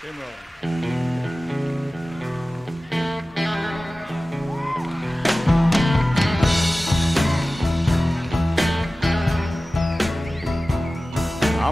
I'm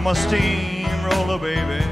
a steamroller, baby.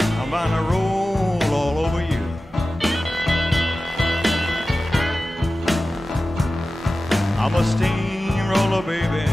I'm to roll all over you. I'm a steamroller, baby.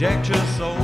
Inject your soul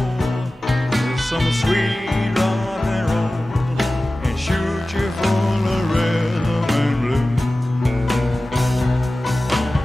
with some sweet rock and roll and shoot you full of rhythm and blues.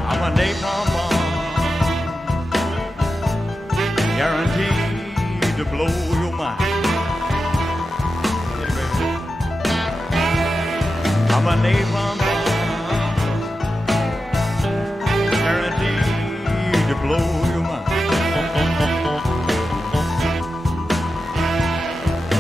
I'm a napalm bomb, guaranteed to blow your mind. I'm a napalm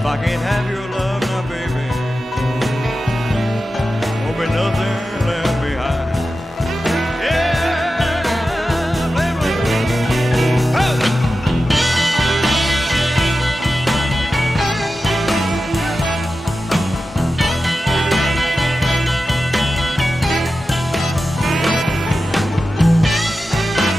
If I can't have your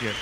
Thank you.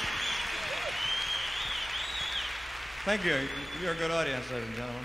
Thank you. You're a good audience, ladies and gentlemen.